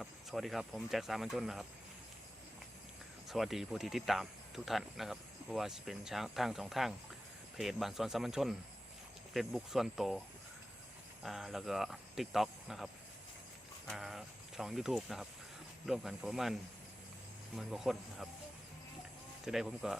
ครับสวัสดีครับผมแจ็คสามัญชนนะครับ สวัสดีผู้ที่ติดตามทุกท่านนะครับเพราะว่าสิเป็นช้างทางสองทางเพจบ้านสวนสามัญชนเฟซบุ๊กส่วนโตอ่าแล้วก็ t ิ k t o k นะครับอ่าช่อง YouTube นะครับร่วมกันกับประมาณหมื่นกว่าคนนะครับ จะได้ผมก็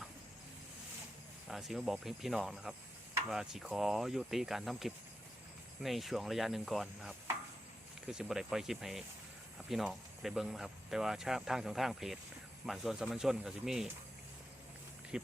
อ่าสิมาบอกพี่พี่น้องนะครับ ว่าสิขอยุติการทำคลิปในช่วงระยะหนึ่งก่อนนะครับ คือสิบได้ปล่อยคลิปให้ ครับพี่น้องได้เบิ้งนะครับ แต่ว่าชาทางช่องทางเพจบ้านสวนสามัญชนกับซิมี่คลิป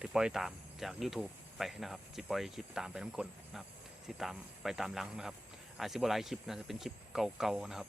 ที่ปล่อยตามจาก YouTube ไปนะครับสิปล่อยคลิปตามไปน้ำกลนนะครับสิตามไปตามหลังนะครับอาจสิบหลายคลิปนะจะเป็นคลิปเก่าๆนะครับ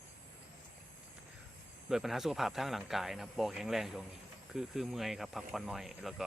โดยปัญหาสุขภาพทางร่างกายนะครับบอแข็งแรงช่วงนี้คือคือเมื่อยครับพักผ่อนน้อยแล้วก็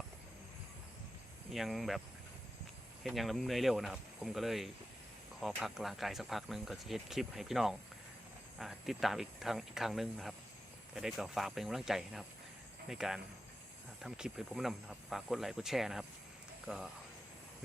ยังแบบเห็นยังลำเนื่อยเร็วนะครับ ผมก็เลยขอพักร่างกายสักพักหนึ่งก็จะเฮ็ดคลิปให้พี่น้อง ติดตามอีกทางอีกครั้งหนึ่งนะครับจะได้ก็ฝากเป็นกำลังใจนะครับ ในการอ่าทำคลิปให้ผมนำนะครับฝากกดไลค์กดแชร์นะครับ ก็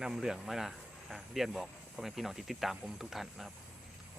นำเรื่องมานะเรียนบอกพ่อแม่พี่น้องที่ติดตามผมทุกท่านนะครับ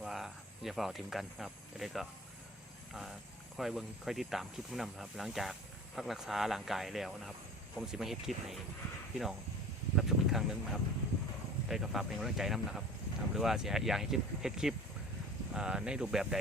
ว่าอย่าเฝ้าทิมกันนะครับจะได้ก็ค่อยเบิ่งค่อยติดตามคลิปผมนำนะครับ หลังจากพักรักษาร่างกายแล้วนะครับ ผมสิมาเฮ็ดคลิปให้พี่น้องรับชมอีกครั้งหนึงนะครับ ได้ก็ฝากเป็นกำลังใจนํนะครับหรือว่าอยากให้คลิปเฮ็ดคลิป ในรูปแบบใด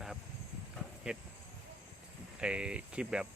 นะครับเฮ็ดไอคลิปแบบ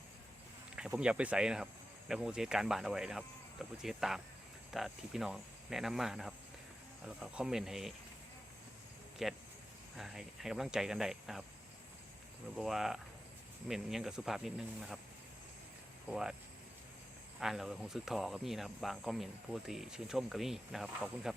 ให้ผมอยากไปใส่นะครับ แล้วผมก็จะเฮ็ดการบานเอาไว้นะครับ แต่ผมจะเฮ็ดตามตาที่พี่น้องแนะนำมานะครับแล้วก็คอมเมนต์ให้แกดให้ให้กำลังใจกันได้นะครับเพราะว่าเมนยังกับสุภาพนิดนึงนะครับ เพราะว่าอ่านเราคงซึกถอก็มีนะครับ บางคอมเมนต์ผู้ที่ชื่นชมก็มีนะครับ ขอบคุณครับ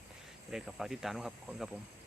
ได้กับฝากติดตามนะครับขอบคุณครับผม